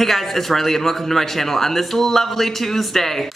Hey guys, it's Riley and welcome to my channel on this lovely Tuesday.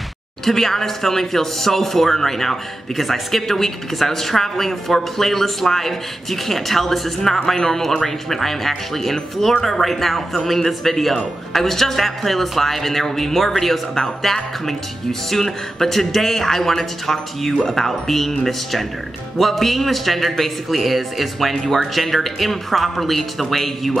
To be honest, filming feels so foreign right now because I skipped a week because I was traveling for Playlist Live. If you can't tell, this is not my normal arrangement. I am actually in Florida right now filming this video. I was just at Playlist Live and there will be more videos about that coming to you soon, but today I wanted to talk to you about being misgendered. What being misgendered basically is, is when you are gendered improperly to the way you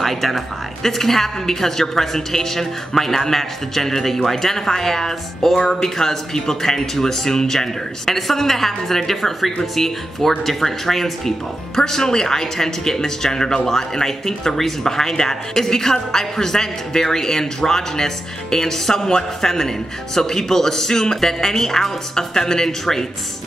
identify. This can happen because your presentation might not match the gender that you identify as, or because people tend to assume genders. And it's something that happens at a different frequency for different trans people. Personally, I tend to get misgendered a lot, and I think the reason behind that is because I present very androgynous and somewhat feminine. So people assume that any ounce of feminine traits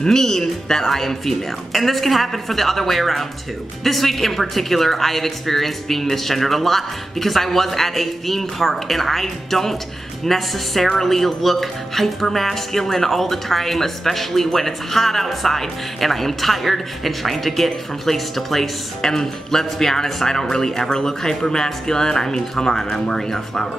mean that I am female. And this can happen for the other way around too. This week in particular, I have experienced being misgendered a lot because I was at a theme park and I don't necessarily look hyper masculine all the time, especially when it's hot outside and I am tired and trying to get from place to place. And let's be honest, I don't really ever look hyper masculine. I mean, come on, I'm wearing a flower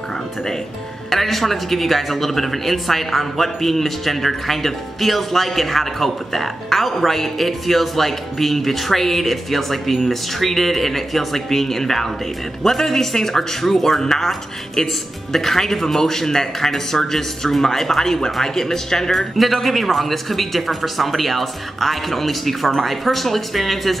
crown today. And I just wanted to give you guys a little bit of an insight on what being misgendered kind of feels like and how to cope with that. Outright, it feels like being betrayed, it feels like being mistreated, and it feels like being invalidated. Whether these things are true or not, it's the kind of emotion that kind of surges through my body when I get misgendered. Now don't get me wrong, this could be different for somebody else. I can only speak for my personal experiences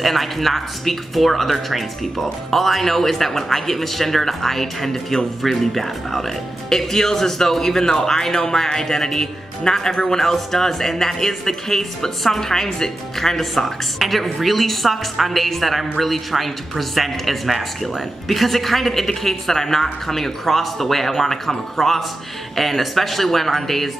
and I cannot speak for other trans people. All I know is that when I get misgendered, I tend to feel really bad about it. It feels as though even though I know my identity, not everyone else does, and that is the case, but sometimes it kind of sucks. And it really sucks on days that I'm really trying to present as masculine. Because it kind of indicates that I'm not coming across the way I want to come across, and especially when on days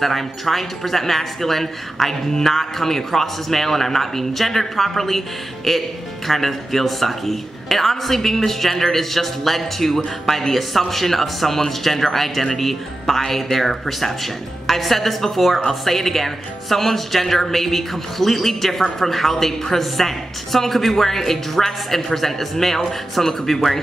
that I'm trying to present masculine, I'm not coming across as male and I'm not being gendered properly, it kind of feels sucky. And honestly, being misgendered is just led to by the assumption of someone's gender identity by their perception. I've said this before, I'll say it again, someone's gender may be completely different from how they present. Someone could be wearing a dress and present as male, someone could be wearing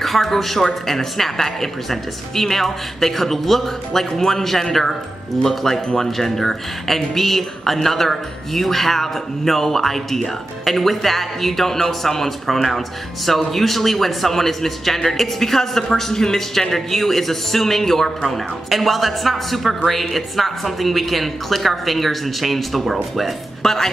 cargo shorts and a snapback and present as female. They could look like one gender, look like one gender, and be another, you have no idea. And with that, you don't know someone's pronouns. So usually when someone is misgendered, it's because the person who misgendered you is assuming your pronouns. And while that's not super great, it's not something something we can click our fingers and change the world with. But I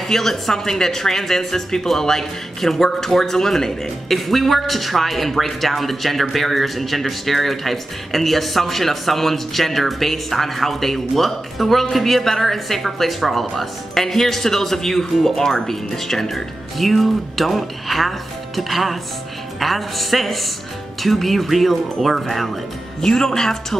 feel it's something that trans and cis people alike can work towards eliminating. If we work to try and break down the gender barriers and gender stereotypes and the assumption of someone's gender based on how they look, the world could be a better and safer place for all of us. And here's to those of you who are being misgendered. You don't have to pass as cis to be real or valid. You don't have to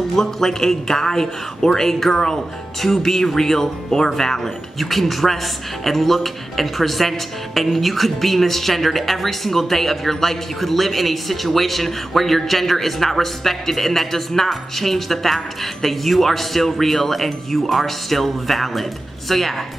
look like a guy or a girl to be real or valid. You can dress and look and present and you could be misgendered every single day of your life. You could live in a situation where your gender is not respected and that does not change the fact that you are still real and you are still valid. So yeah,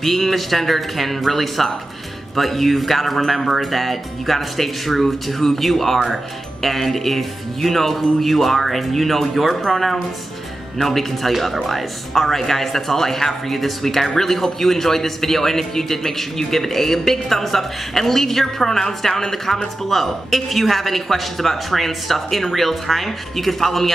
being misgendered can really suck but you've got to remember that you got to stay true to who you are and if you know who you are and you know your pronouns, Nobody can tell you otherwise. Alright guys, that's all I have for you this week. I really hope you enjoyed this video and if you did, make sure you give it a big thumbs up and leave your pronouns down in the comments below. If you have any questions about trans stuff in real time, you can follow me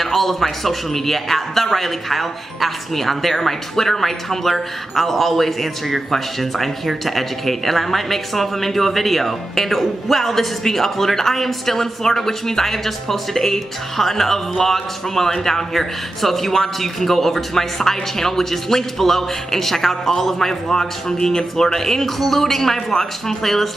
on all of my social media at The Riley Kyle. Ask me on there, my Twitter, my Tumblr. I'll always answer your questions. I'm here to educate and I might make some of them into a video. And while this is being uploaded, I am still in Florida, which means I have just posted a ton of vlogs from while I'm down here. So if you want to, you can go over to my side channel, which is linked below, and check out all of my vlogs from being in Florida, including my vlogs from Playlist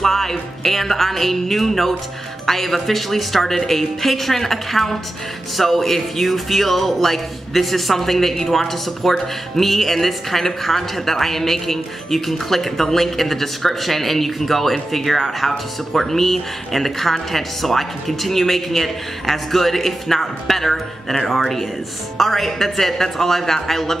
Live. And on a new note, I have officially started a Patreon account, so if you feel like this is something that you'd want to support me and this kind of content that I am making, you can click the link in the description and you can go and figure out how to support me and the content so I can continue making it as good, if not better, than it already is. Alright, that's it. That's all I've got. I love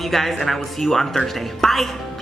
you guys and I will see you on Thursday. Bye!